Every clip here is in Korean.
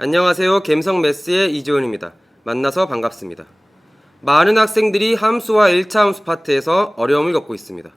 안녕하세요. 갬성 메스의 이지훈입니다. 만나서 반갑습니다. 많은 학생들이 함수와 1차 함수 파트에서 어려움을 겪고 있습니다.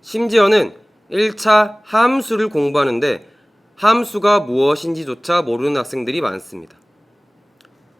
심지어는 1차 함수를 공부하는데 함수가 무엇인지조차 모르는 학생들이 많습니다.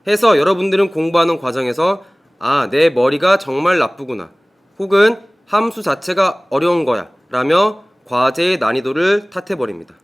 해서 여러분들은 공부하는 과정에서 아, 내 머리가 정말 나쁘구나. 혹은 함수 자체가 어려운 거야. 라며 과제의 난이도를 탓해버립니다.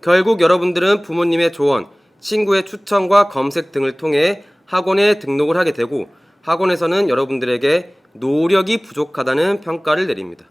결국 여러분들은 부모님의 조언, 친구의 추천과 검색 등을 통해 학원에 등록을 하게 되고 학원에서는 여러분들에게 노력이 부족하다는 평가를 내립니다.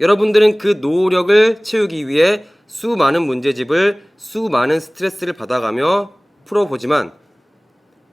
여러분들은 그 노력을 채우기 위해 수많은 문제집을 수많은 스트레스를 받아가며 풀어보지만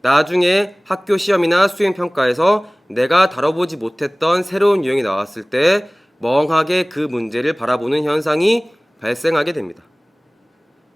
나중에 학교 시험이나 수행 평가에서 내가 다뤄보지 못했던 새로운 유형이 나왔을 때 멍하게 그 문제를 바라보는 현상이 발생하게 됩니다.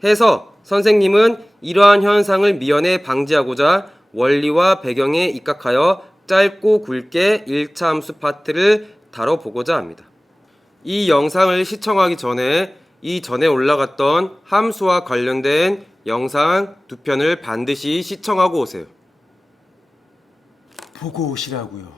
해서 선생님은 이러한 현상을 미연에 방지하고자 원리와 배경에 입각하여 짧고 굵게 1차 함수 파트를 다뤄보고자 합니다. 이 영상을 시청하기 전에 이 전에 올라갔던 함수와 관련된 영상 두 편을 반드시 시청하고 오세요. 보고 오시라고요.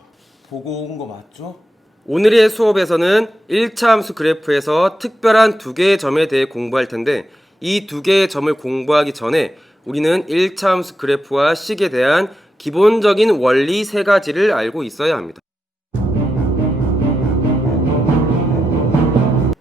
보고 온 거 맞죠? 오늘의 수업에서는 1차 함수 그래프에서 특별한 두 개의 점에 대해 공부할 텐데 이 두 개의 점을 공부하기 전에 우리는 1차 함수 그래프와 식에 대한 기본적인 원리 세 가지를 알고 있어야 합니다.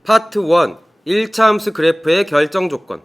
파트 1 1차 함수 그래프의 결정 조건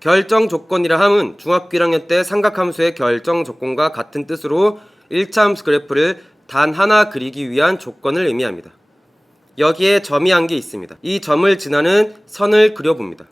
결정 조건이라 함은 중학교 1학년 때 삼각함수의 결정 조건과 같은 뜻으로 1차 함수 그래프를 단 하나 그리기 위한 조건을 의미합니다. 여기에 점이 한 개 있습니다. 이 점을 지나는 선을 그려봅니다.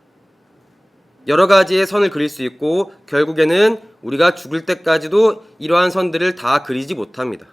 여러 가지의 선을 그릴 수 있고 결국에는 우리가 죽을 때까지도 이러한 선들을 다 그리지 못합니다.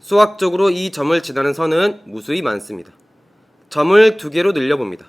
수학적으로 이 점을 지나는 선은 무수히 많습니다. 점을 두 개로 늘려봅니다.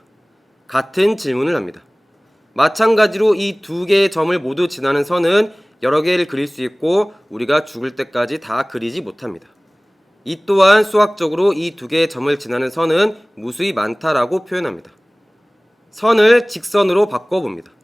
같은 질문을 합니다. 마찬가지로 이 두 개의 점을 모두 지나는 선은 여러 개를 그릴 수 있고 우리가 죽을 때까지 다 그리지 못합니다. 이 또한 수학적으로 이 두 개의 점을 지나는 선은 무수히 많다라고 표현합니다. 선을 직선으로 바꿔봅니다.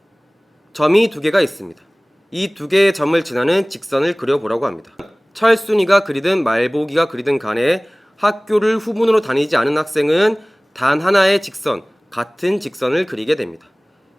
점이 두 개가 있습니다. 이 두 개의 점을 지나는 직선을 그려보라고 합니다. 철순이가 그리든 말보기가 그리든 간에 학교를 후문으로 다니지 않은 학생은 단 하나의 직선, 같은 직선을 그리게 됩니다.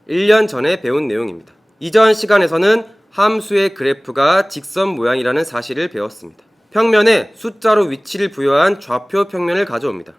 1년 전에 배운 내용입니다. 이전 시간에서는 함수의 그래프가 직선 모양이라는 사실을 배웠습니다. 평면에 숫자로 위치를 부여한 좌표 평면을 가져옵니다.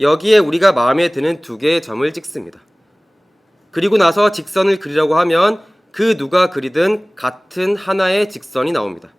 여기에 우리가 마음에 드는 두 개의 점을 찍습니다. 그리고 나서 직선을 그리려고 하면 그 누가 그리든 같은 하나의 직선이 나옵니다.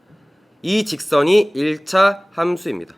이 직선이 1차 함수입니다.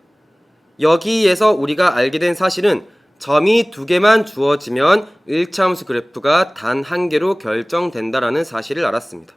여기에서 우리가 알게 된 사실은 점이 두 개만 주어지면 1차 함수 그래프가 단 한 개로 결정된다라는 사실을 알았습니다.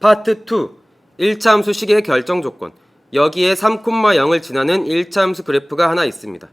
파트 2 1차 함수 식의 결정 조건 여기에 3,0을 지나는 1차 함수 그래프가 하나 있습니다.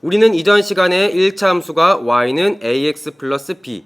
우리는 이전 시간에 1차 함수가 y는 ax 플러스 b,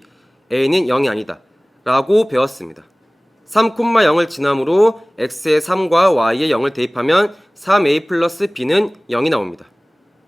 a는 0이 아니다 라고 배웠습니다. 3,0을 지남으로 x의 3과 y의 0을 대입하면 3a 플러스 b는 0이 나옵니다.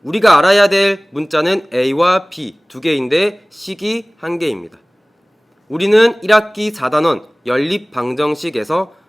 우리가 알아야 될 문자는 a와 b 두 개인데 식이 한 개입니다. 우리는 1학기 4단원 연립 방정식에서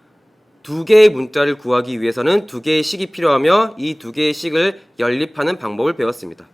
두 개의 문자를 구하기 위해서는 두 개의 식이 필요하며 이 두 개의 식을 연립하는 방법을 배웠습니다.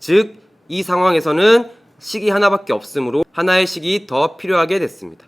즉, 이 상황에서는 식이 하나밖에 없으므로 하나의 식이 더 필요하게 됐습니다.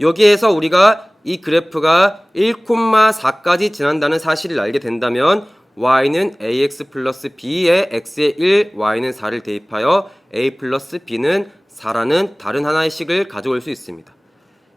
여기에서 우리가 이 그래프가 1,4까지 지난다는 사실을 알게 된다면 y는 ax 플러스 b에 x의 1, y는 4를 대입하여 a 플러스 b는 4라는 다른 하나의 식을 가져올 수 있습니다.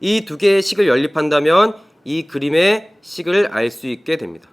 이 두 개의 식을 연립한다면 이 그림의 식을 알 수 있게 됩니다.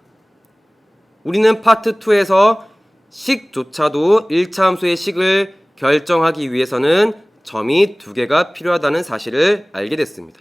우리는 파트 2에서 식조차도 1차 함수의 식을 결정하기 위해서는 점이 두 개가 필요하다는 사실을 알게 됐습니다.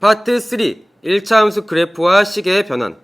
파트 3 1차 함수 그래프와 식의 변환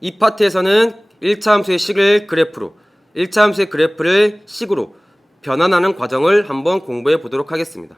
이 파트에서는 1차 함수의 식을 그래프로 1차 함수의 그래프를 식으로 변환하는 과정을 한번 공부해 보도록 하겠습니다.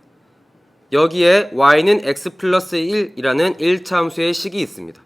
여기에 y는 x 플러스 1이라는 1차 함수의 식이 있습니다.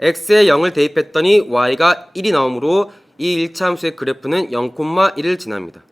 x에 0을 대입했더니 y가 1이 나오므로 이 1차 함수의 그래프는 0,1을 지납니다.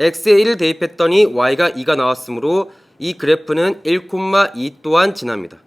x에 1을 대입했더니 y가 2가 나왔으므로 이 그래프는 1,2 또한 지납니다.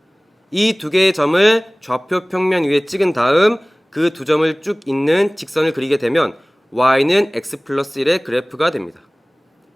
이 두 개의 점을 좌표 평면 위에 찍은 다음 그 두 점을 쭉 잇는 직선을 그리게 되면 y는 x 플러스 1의 그래프가 됩니다.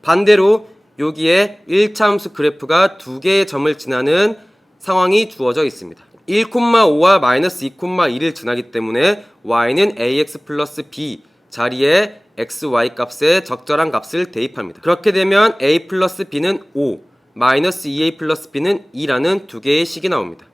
반대로 여기에 1차 함수 그래프가 두 개의 점을 지나는 상황이 주어져 있습니다. 1,5와 마이너스 2,2를 지나기 때문에 y는 ax 플러스 b 자리에 xy 값에 적절한 값을 대입합니다. 그렇게 되면 a 플러스 b는 5, 마이너스 2a 플러스 b는 2라는 두 개의 식이 나옵니다.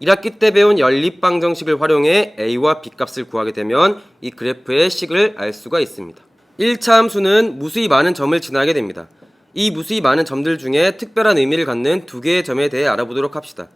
1학기 때 배운 연립방정식을 활용해 a와 b 값을 구하게 되면 이 그래프의 식을 알 수가 있습니다. 1차 함수는 무수히 많은 점을 지나게 됩니다. 이 무수히 많은 점들 중에 특별한 의미를 갖는 두 개의 점에 대해 알아보도록 합시다.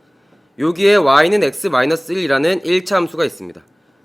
여기에 y는 x-1이라는 1차 함수가 있습니다.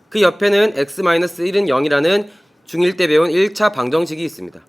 그 옆에는 x-1은 0이라는 중1 때 배운 1차 방정식이 있습니다.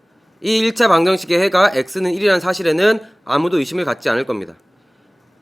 이 1차 방정식의 해가 x는 1이라는 사실에는 아무도 의심을 갖지 않을 겁니다.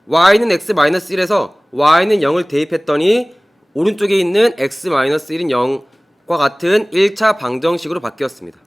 y는 x-1에서 y는 0을 대입했더니 오른쪽에 있는 x-1은 0 과 같은 1차 방정식으로 바뀌었습니다.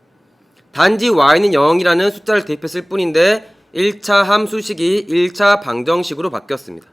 단지 y는 0이라는 숫자를 대입했을 뿐인데 1차 함수식이 1차 방정식으로 바뀌었습니다.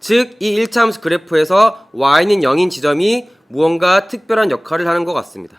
즉, 이 1차 함수 그래프에서 y는 0인 지점이 무언가 특별한 역할을 하는 것 같습니다.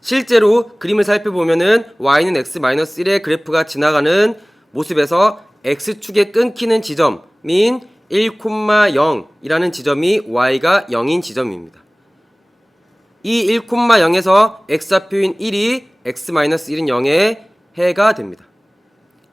실제로 그림을 살펴보면은 y는 x-1의 그래프가 지나가는 모습에서 x축에 끊기는 지점인 1,0이라는 지점이 y가 0인 지점입니다. 이 1,0에서 x좌표인 1이 x-1은 0의 해가 됩니다.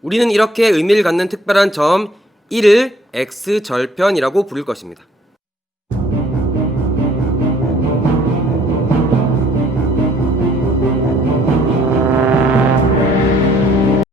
우리는 이렇게 의미를 갖는 특별한 점 1을 x절편이라고 부를 것입니다.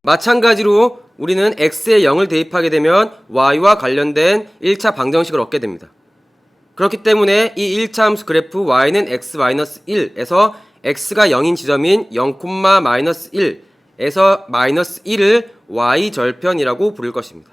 마찬가지로 우리는 x에 0을 대입하게 되면 y와 관련된 1차 방정식을 얻게 됩니다. 그렇기 때문에 이 1차 함수 그래프 y는 x-1에서 x가 0인 지점인 0,-1에서 마이너스 1을 y절편이라고 부를 것입니다.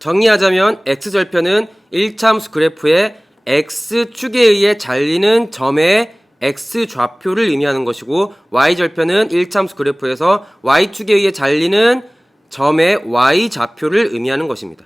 정리하자면 x절편은 1차 함수 그래프의 x축에 의해 잘리는 점의 x좌표를 의미하는 것이고 y절편은 1차 함수 그래프에서 y축에 의해 잘리는 점의 y좌표를 의미하는 것입니다.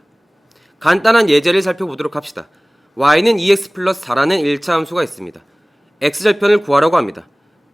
간단한 예제를 살펴보도록 합시다. y는 2x 플러스 4라는 1차 함수가 있습니다. x절편을 구하라고 합니다.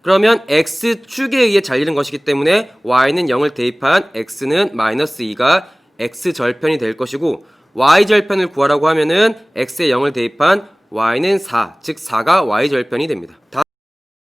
그러면 x축에 의해 잘리는 것이기 때문에 y는 0을 대입한 x는 마이너스 2가 x절편이 될 것이고 y절편을 구하라고 하면은 x에 0을 대입한 y는 4, 즉 4가 y절편이 됩니다.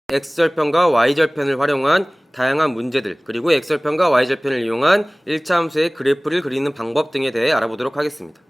X절편과 y절편을 활용한 다양한 문제들 그리고 x절편과 y절편을 이용한 1차 함수의 그래프를 그리는 방법 등에 대해 알아보도록 하겠습니다.